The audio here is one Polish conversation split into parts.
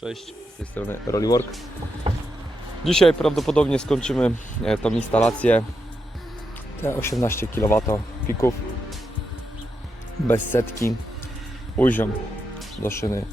Cześć, z tej strony Rollywork. Dzisiaj prawdopodobnie skończymy e, tą instalację. Te 18 kW pików bez setki. Uziom do szyny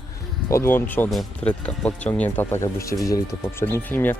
podłączony, frytka podciągnięta, tak jakbyście widzieli to w poprzednim filmie.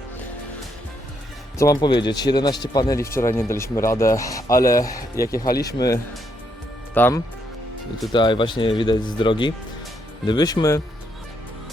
Co mam powiedzieć? 11 paneli wczoraj nie daliśmy radę, ale jak jechaliśmy tam i tutaj właśnie widać z drogi, gdybyśmy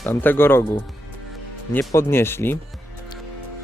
tamtego rogu nie podnieśli,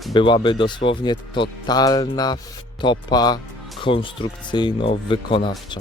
byłaby dosłownie totalna wtopa konstrukcyjno-wykonawcza.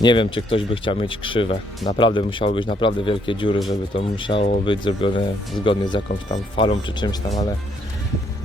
Nie wiem, czy ktoś by chciał mieć krzywe. Naprawdę musiały być naprawdę wielkie dziury, żeby to musiało być zrobione zgodnie z jakąś tam falą czy czymś tam, ale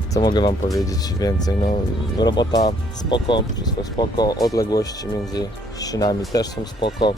co mogę Wam powiedzieć więcej? No, robota spoko, wszystko spoko, odległości między szynami też są spoko.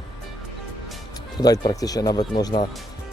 Tutaj praktycznie nawet można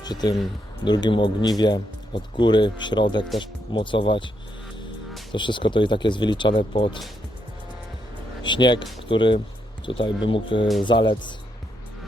przy tym drugim ogniwie od góry środek też mocować. To wszystko to i tak jest wyliczane pod śnieg, który tutaj by mógł e, zalec,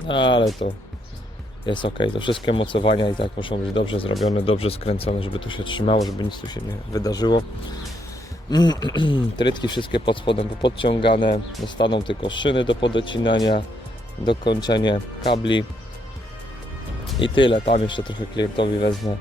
no, ale to jest ok. To wszystkie mocowania i tak muszą być dobrze zrobione, dobrze skręcone, żeby to się trzymało, żeby nic tu się nie wydarzyło. Trytki wszystkie pod spodem podciągane, zostaną tylko szyny do podocinania, dokończenie kabli i tyle. Tam jeszcze trochę klientowi wezmę,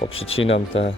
poprzycinam te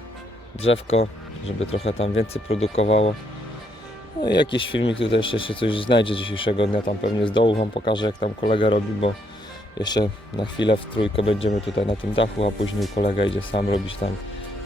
drzewko, żeby trochę tam więcej produkowało. No i jakiś filmik tutaj jeszcze się coś znajdzie dzisiejszego dnia, tam pewnie z dołu Wam pokażę jak tam kolega robi, bo jeszcze na chwilę w trójkę będziemy tutaj na tym dachu, a później kolega idzie sam robić tam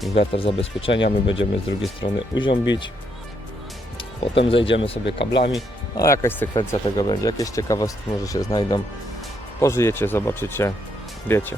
inwerter zabezpieczenia, my będziemy z drugiej strony uziąbić. Potem zejdziemy sobie kablami, a jakaś sekwencja tego będzie, jakieś ciekawostki może się znajdą. Pożyjecie, zobaczycie, wiecie.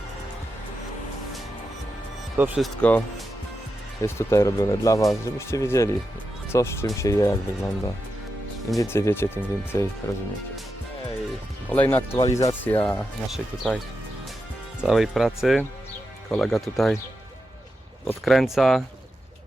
To wszystko jest tutaj robione dla Was, żebyście wiedzieli, co z czym się je, jak wygląda. Im więcej wiecie, tym więcej rozumiecie. Ej, kolejna aktualizacja naszej tutaj całej pracy. Kolega tutaj podkręca.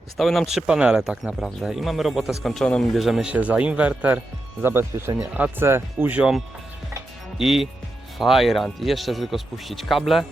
Zostały nam trzy panele tak naprawdę i mamy robotę skończoną bierzemy się za inwerter, zabezpieczenie AC, uziom i Firant. I jeszcze tylko spuścić kable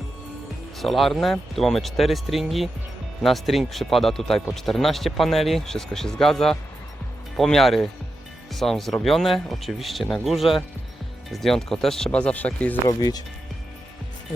solarne. Tu mamy cztery stringi. Na string przypada tutaj po 14 paneli, wszystko się zgadza. Pomiary są zrobione, oczywiście na górze. Zdjątko też trzeba zawsze jakieś zrobić.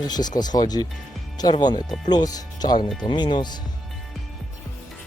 Wszystko schodzi. Czerwony to plus, czarny to minus.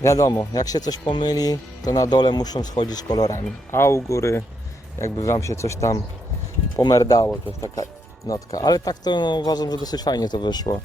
Wiadomo, jak się coś pomyli, to na dole muszą schodzić kolorami. A u góry, jakby Wam się coś tam pomerdało, to jest taka notka. Ale tak to no, uważam, że dosyć fajnie to wyszło.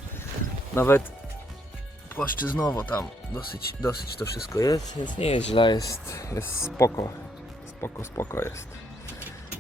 Nawet płaszczyznowo tam dosyć, dosyć to wszystko jest, nie jest źle, jest, jest spoko, spoko, spoko jest.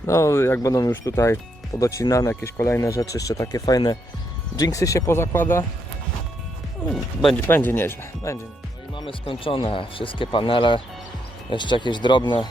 No jak będą już tutaj podocinane jakieś kolejne rzeczy, jeszcze takie fajne jinxy się pozakłada, będzie, będzie nieźle, będzie. No i mamy skończone wszystkie panele, jeszcze jakieś drobne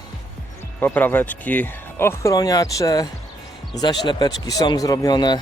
popraweczki, ochroniacze, zaślepeczki są zrobione.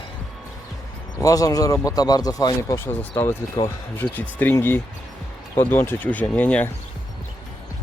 Uważam, że robota bardzo fajnie poszła. Zostały tylko wrzucić stringi, podłączyć uziemienie.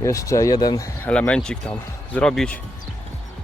Jeszcze jeden elemencik tam zrobić.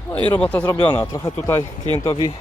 No i robota zrobiona. Trochę tutaj klientowi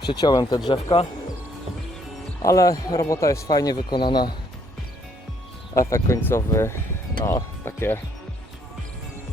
przyciąłem te drzewka, ale robota jest fajnie wykonana. Efekt końcowy, no takie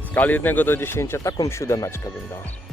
w skali 1 do 10, taką siódemeczkę bym dał.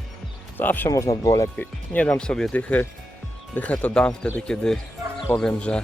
Zawsze można było lepiej. Nie dam sobie dychy. Dychę to dam wtedy, kiedy powiem, że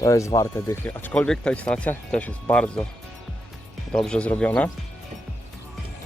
to jest warte dychy. Aczkolwiek ta instalacja też jest bardzo dobrze zrobiona.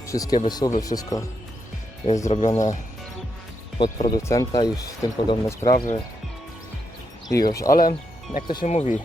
Wszystkie wysuwy, wszystko jest zrobione pod producenta i w tym podobne sprawy. I już, ale jak to się mówi,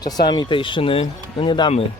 czasami tej szyny no nie damy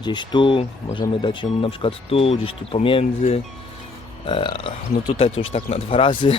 gdzieś tu, możemy dać ją na przykład tu, gdzieś tu pomiędzy. E, No tutaj to już tak na dwa razy.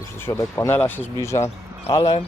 Już środek panela się zbliża, ale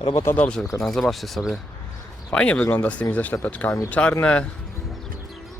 robota dobrze wykonana. Zobaczcie sobie. Fajnie wygląda z tymi zaślepeczkami. Czarne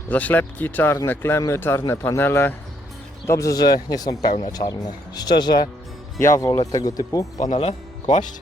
zaślepki, czarne klemy, czarne panele. Dobrze, że nie są pełne czarne. Szczerze, ja wolę tego typu panele kłaść.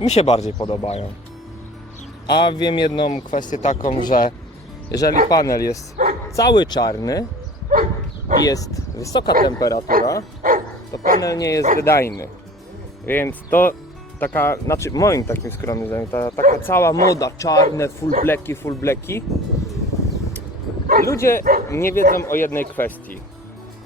Mi się bardziej podobają. A wiem jedną kwestię taką, że jeżeli panel jest cały czarny jest wysoka temperatura, to panel nie jest wydajny. Więc to taka, znaczy moim takim skromnym zdaniem, ta, taka cała moda, czarne, full blacki, full blacki. Ludzie nie wiedzą o jednej kwestii,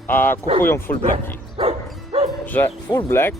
a kupują full blacki. Że full black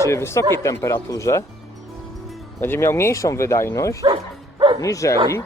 przy wysokiej temperaturze będzie miał mniejszą wydajność niżeli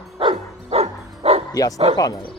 jasny panel.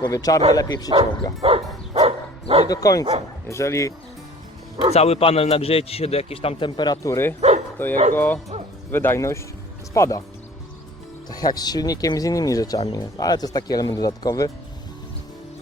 Powie czarne lepiej przyciąga. No nie do końca. Jeżeli cały panel nagrzeje ci się do jakiejś tam temperatury, to jego wydajność spada. Tak jak z silnikiem i z innymi rzeczami, ale to jest taki element dodatkowy.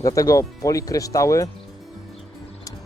Dlatego polikryształy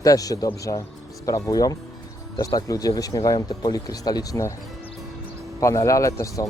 też się dobrze sprawują. Też tak ludzie wyśmiewają te polikrystaliczne panele, ale też są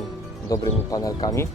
dobrymi panelkami.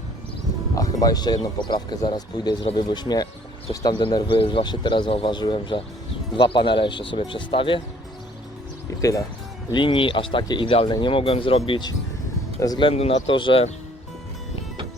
A chyba jeszcze jedną poprawkę zaraz pójdę i zrobię, bo już mnie coś tam denerwuje. Właśnie teraz zauważyłem, że dwa panele jeszcze sobie przestawię i tyle. Linii aż takie idealne nie mogłem zrobić ze względu na to, że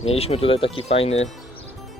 mieliśmy tutaj taki fajny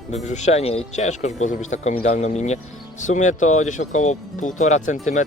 wybrzuszenie i ciężko było zrobić taką idealną linię. W sumie to gdzieś około 1,5 cm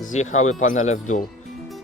zjechały panele w dół.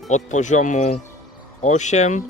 Od poziomu 8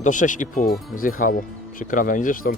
do 6,5 zjechało przy krawędzi. Zresztą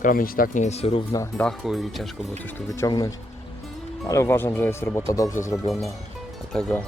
krawędź tak nie jest równa dachu i ciężko było coś tu wyciągnąć. Ale uważam, że jest robota dobrze zrobiona. Dlatego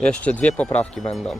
jeszcze dwie poprawki będą.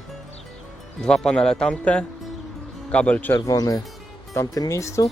Dwa panele tamte, kabel czerwony w tamtym miejscu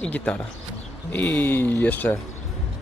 i gitara. I jeszcze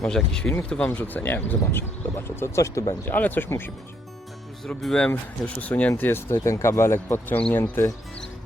może jakiś filmik tu Wam rzucę. Nie wiem, zobaczę. Zobaczę, co, coś tu będzie, ale coś musi być. Tak już zrobiłem, już usunięty jest tutaj ten kabelek podciągnięty.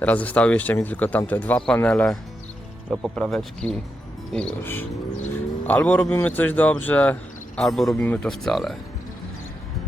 Teraz zostały jeszcze mi tylko tamte dwa panele do popraweczki i już. Albo robimy coś dobrze, albo robimy to wcale.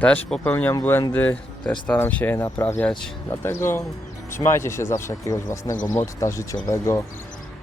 Też popełniam błędy, też staram się je naprawiać, dlatego trzymajcie się zawsze jakiegoś własnego motta życiowego.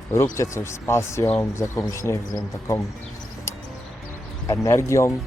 Róbcie coś z pasją, z jakąś, nie wiem, taką energią,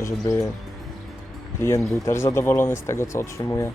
żeby klient był też zadowolony z tego, co otrzymuje.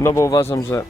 No bo uważam, że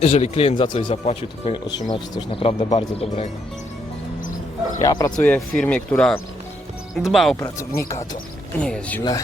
jeżeli klient za coś zapłacił, to powinien otrzymać coś naprawdę bardzo dobrego. Ja pracuję w firmie, która dba o pracownika, to nie jest źle.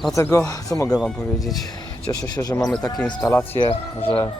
Dlatego, co mogę Wam powiedzieć? Cieszę się, że mamy takie instalacje, że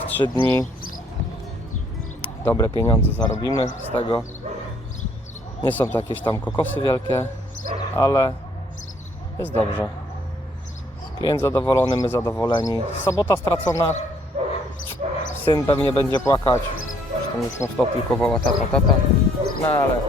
w 3 dni dobre pieniądze zarobimy z tego. Nie są to jakieś tam kokosy wielkie, ale jest dobrze. Klient zadowolony, my zadowoleni. Sobota stracona. Syn pewnie będzie płakać. Zresztą już stop tylko woła tata, tata. No ale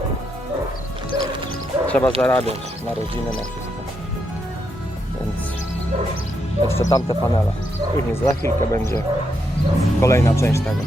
trzeba zarabiać na rodzinę, na wszystko. Więc jeszcze tamte panele. Później za chwilkę będzie kolejna część tego.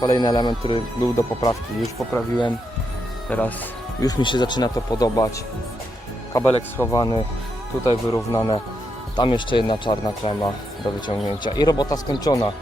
Kolejny element, który był do poprawki, już poprawiłem. Teraz już mi się zaczyna to podobać. Kabelek schowany, tutaj wyrównane. Tam jeszcze jedna czarna klema do wyciągnięcia i robota skończona.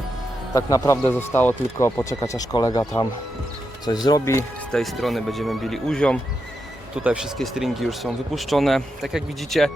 Tak naprawdę zostało tylko poczekać aż kolega tam coś zrobi. Z tej strony będziemy bili uziom. Tutaj wszystkie stringi już są wypuszczone. Tak jak widzicie,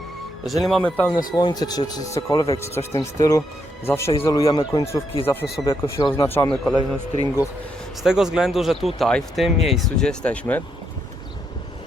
jeżeli mamy pełne słońce, czy, czy cokolwiek, czy coś w tym stylu, zawsze izolujemy końcówki, zawsze sobie jakoś oznaczamy kolejność stringów. Z tego względu, że tutaj, w tym miejscu, gdzie jesteśmy,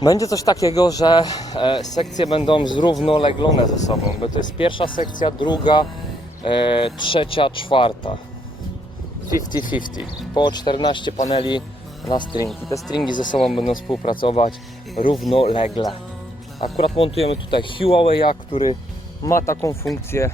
będzie coś takiego, że e, sekcje będą zrównoleglone ze sobą, bo to jest pierwsza sekcja, druga, e, trzecia, czwarta. 50-50. Po 14 paneli na stringi. Te stringi ze sobą będą współpracować równolegle. Akurat montujemy tutaj Huawei, który ma taką funkcję.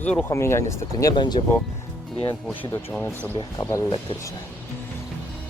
Z uruchomienia niestety nie będzie, bo klient musi dociągnąć sobie kabel elektryczny.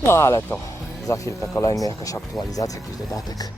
No ale to za chwilkę kolejny jakaś aktualizacja, jakiś dodatek.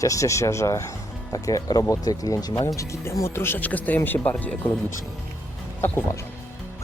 Cieszcie się, że takie roboty klienci mają. Dzięki temu troszeczkę stajemy się bardziej ekologiczni. Tak uważam.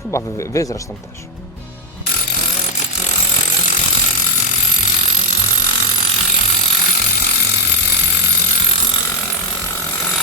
Chyba wy, wy zresztą też.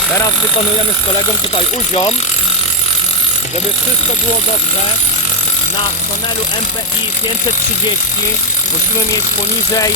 Teraz wykonujemy z kolegą tutaj uziom, żeby wszystko było dobrze. Na panelu MPI 530 musimy mieć poniżej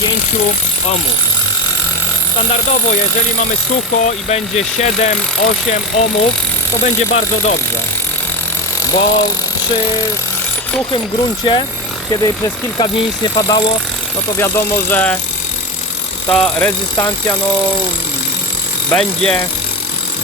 5 ohmów. Standardowo, jeżeli mamy sucho i będzie 7-8 ohmów, to będzie bardzo dobrze. Bo przy suchym gruncie, kiedy przez kilka dni nic nie padało, no to wiadomo, że ta rezystancja no, będzie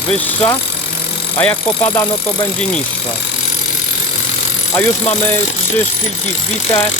wyższa, a jak popada, no to będzie niższa. A już mamy trzy szpilki wbite,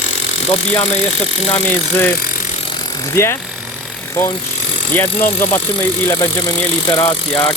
dobijamy jeszcze przynajmniej z dwie, bądź jedną. Zobaczymy ile będziemy mieli teraz, jak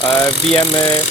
e, wbijemy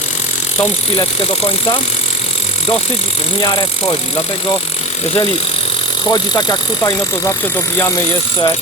tą szpileczkę do końca. Dosyć w miarę wchodzi, dlatego jeżeli wchodzi tak jak tutaj, no to zawsze dobijamy jeszcze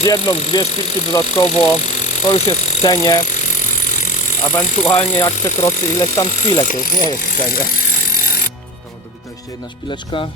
z jedną, dwie szpilki dodatkowo. To już jest w cenie. Ewentualnie jak przekroczy ileś tam szpilek, to już nie jest w cenie. Jeszcze jedna szpileczka.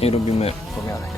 I robimy pomianek.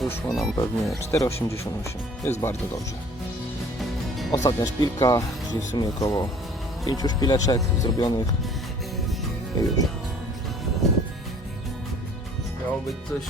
Wyszło nam pewnie 4,88. Jest bardzo dobrze. Ostatnia szpilka, czyli w sumie około 5 szpileczek zrobionych. I już. Miało być coś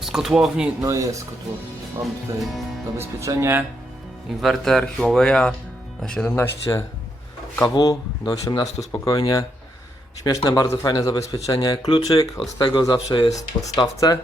z kotłowni, no jest kotłowni. Mam tutaj zabezpieczenie, inwerter Huawei'a na 17 kW do 18 spokojnie. Śmieszne, bardzo fajne zabezpieczenie. Kluczyk od tego zawsze jest w podstawce.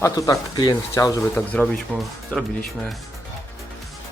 A tu tak klient chciał, żeby tak zrobić, mu zrobiliśmy.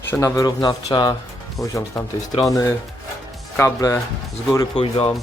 Szyna wyrównawcza, poziom z tamtej strony, kable z góry pójdą.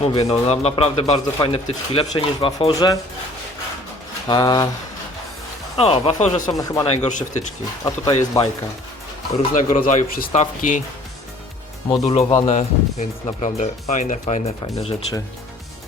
Mówię, no na- naprawdę bardzo fajne wtyczki, lepsze niż w Aforze. A... O, w Aforze są chyba najgorsze wtyczki, a tutaj jest bajka. Różnego rodzaju przystawki, modulowane, więc naprawdę fajne, fajne, fajne rzeczy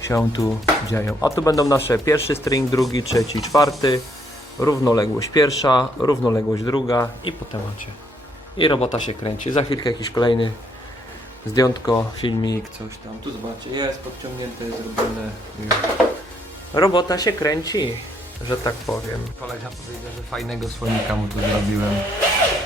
się tu dzieją. A tu będą nasze pierwszy string, drugi, trzeci, czwarty, równoległość pierwsza, równoległość druga i potem macie. I robota się kręci. Za chwilkę jakiś kolejny zdjątko, filmik, coś tam. Tu zobaczcie, jest podciągnięte, jest zrobione. Robota się kręci, że tak powiem. Kolega powiedział, że fajnego słonika mu tu zrobiłem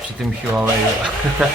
przy tym Huawei. Hej,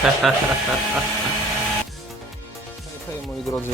hej moi drodzy,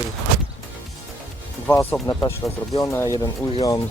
dwa osobne peszle zrobione, jeden uziom,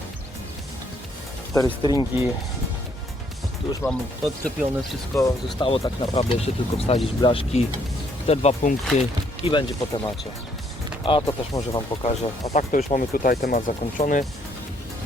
cztery stringi. Tu już mam podczepione wszystko, zostało tak naprawdę jeszcze tylko wsadzić blaszki, te dwa punkty i będzie po temacie. A to też może Wam pokażę. A tak to już mamy tutaj temat zakończony.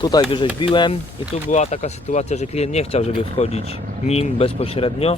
Tutaj wyrzeźbiłem i tu była taka sytuacja, że klient nie chciał, żeby wchodzić nim bezpośrednio,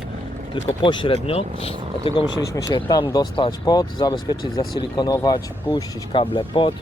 tylko pośrednio. Dlatego musieliśmy się tam dostać pod, zabezpieczyć, zasilikonować, puścić kable pod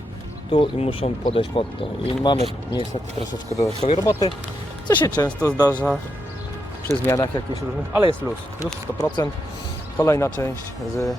tu i muszą podejść pod to. I mamy niestety troszeczkę dodatkowej roboty, co się często zdarza przy zmianach jakichś różnych, ale jest luz. Luz 100%. Kolejna część z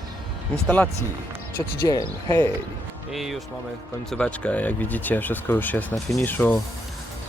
instalacji. Trzeci dzień. Hej! I już mamy końcóweczkę. Jak widzicie, wszystko już jest na finiszu.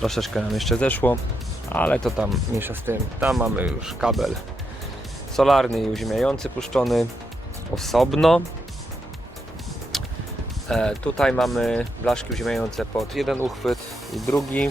Troszeczkę nam jeszcze zeszło, ale to tam mniejsza z tym. Tam mamy już kabel solarny i uziemiający puszczony osobno. E, tutaj mamy blaszki uziemiające pod jeden uchwyt i drugi,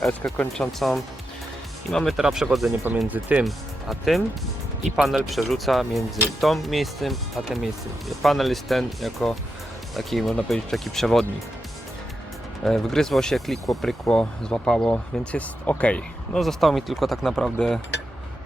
eskę kończącą. I mamy teraz przewodzenie pomiędzy tym a tym i panel przerzuca między tą miejscem a tym miejscem. Panel jest ten jako taki, można powiedzieć, taki przewodnik. E, Wgryzło się, klikło, prykło, złapało, więc jest ok. No zostało mi tylko tak naprawdę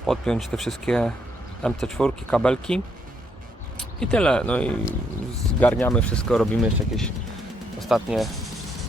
podpiąć te wszystkie MC4, kabelki i tyle. No i zgarniamy wszystko, robimy jeszcze jakieś ostatnie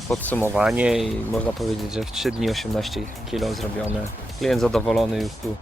podsumowanie i można powiedzieć, że w 3 dni 18 kg zrobione. Klient zadowolony już tu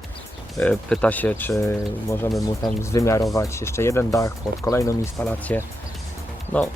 e, pyta się, czy możemy mu tam zwymiarować jeszcze jeden dach pod kolejną instalację. No,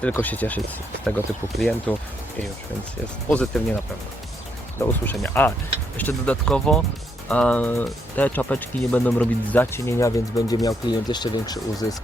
tylko się cieszyć z tego typu klientów i już, więc jest pozytywnie na pewno. Do usłyszenia. A, jeszcze dodatkowo a, te czapeczki nie będą robić zacienienia, więc będzie miał klient jeszcze większy uzysk,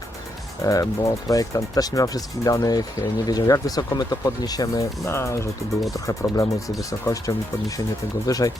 e, bo projektant też nie ma wszystkich danych, e, nie wiedział jak wysoko my to podniesiemy, no, że tu było trochę problemu z wysokością i podniesienie tego wyżej,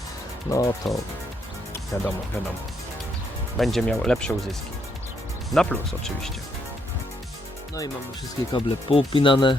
no to wiadomo, wiadomo, będzie miał lepsze uzyski. Na plus oczywiście. No i mamy wszystkie kable poupinane,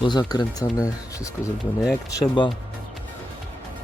pozakręcane, wszystko zrobione jak trzeba.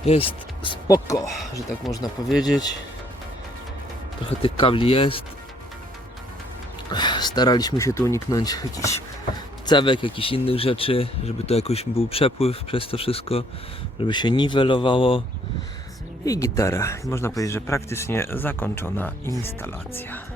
Jest spoko, że tak można powiedzieć. Trochę tych kabli jest. Staraliśmy się tu uniknąć jakichś cewek, jakichś innych rzeczy, żeby to jakoś był przepływ przez to wszystko, żeby się niwelowało. I gitara. Można powiedzieć, że praktycznie zakończona instalacja.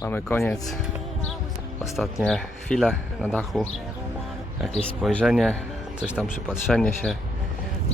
Mamy koniec. Ostatnie chwile na dachu. jakieś spojrzenie, coś tam przypatrzenie się.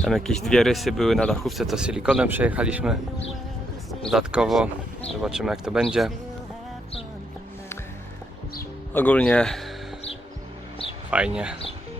Tam jakieś dwie rysy były na dachówce, to silikonem przejechaliśmy dodatkowo. Zobaczymy jak to będzie. Ogólnie fajnie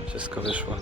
wszystko wyszło.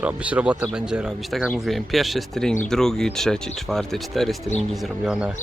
Robić robotę będzie robić. Tak jak mówiłem, pierwszy string, drugi, trzeci, czwarty, cztery stringi zrobione.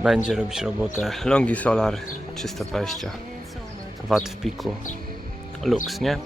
Będzie robić robotę. Longi Solar 320 W w piku. Lux, nie?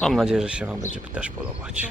Mam nadzieję, że się Wam będzie też podobać.